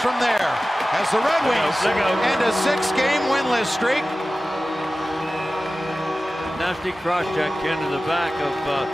from there as the Red Wings end a six-game winless streak. Nasty cross check into the back of uh,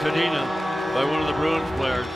Zadina by one of the Bruins players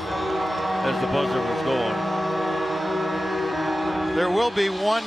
as the buzzer was going. There will be one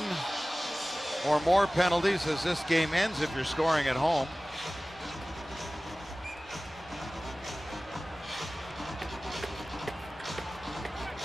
or more penalties as this game ends if you're scoring at home.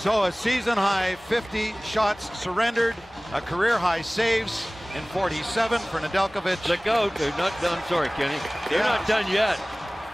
So a season high 50 shots surrendered, a career high saves in 47 for Nedeljkovic. The goat. They're not done. Sorry, Kenny. They're Yeah. not done yet.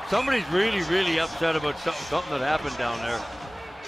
Somebody's really, really upset about something, something that happened down there.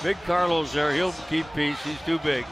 Big Carlo's there, he'll keep peace. He's too big.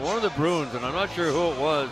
One of the Bruins, and I'm not sure who it was,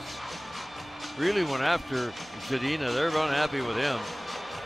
really went after Zadina. They're unhappy with him.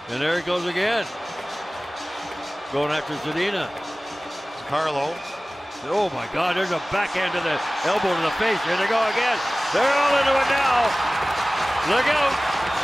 And there it goes again. Going after Zadina. Carlo. Oh my God, there's a backhand to the elbow to the face. Here they go again. They're all into it now. Look out.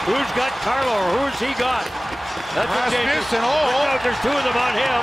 Who's got Carlo or who's he got? That's. Rasmussen, oh. Look oh. out, there's two of them on him.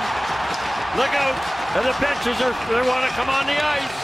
Look out. And the benches are, they want to come on the ice.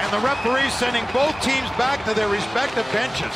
And the referees sending both teams back to their respective benches.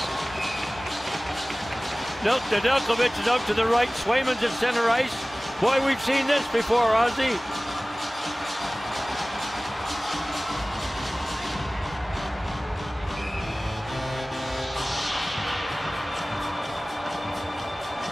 Nedeljkovic is out to the right. Swayman's at center ice. Boy, we've seen this before, Ozzy.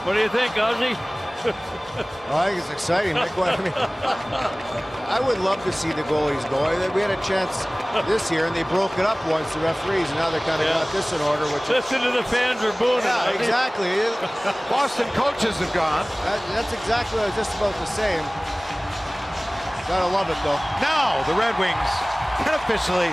What do you think, Ozzy? I think it's exciting. Like what, I mean, I would love to see the goalies go. We had a chance this year, and they broke it up once, the referees, and now they kind of Yeah. got this in order, which is, Listen to the fans are booing. yeah, Ozzy. exactly. Boston coaches have gone. That- that's exactly what I was just about to say. Gotta love it, though. Now the Red Wings can officially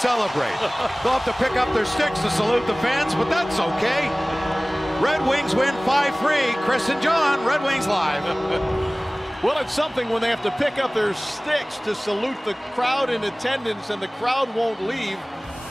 celebrate. They'll have to pick up their sticks to salute the fans, but that's okay. Red Wings win 5-3. Chris and John, Red Wings Live. Well, it's something when they have to pick up their sticks to salute the crowd in attendance, and the crowd won't leave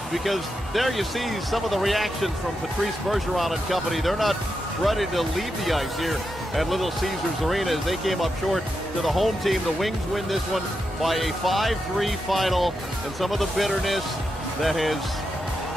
because there you see some of the reactions from Patrice Bergeron and company. They're not ready to leave the ice here at Little Caesars Arena as they came up short to the home team. The Wings win this one by a 5-3 final, and some of the bitterness that has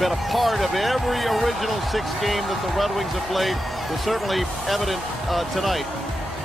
been a part of every original six game that the Red Wings have played was certainly evident uh, tonight.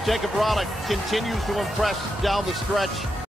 Jacob Roddick continues to impress down the stretch.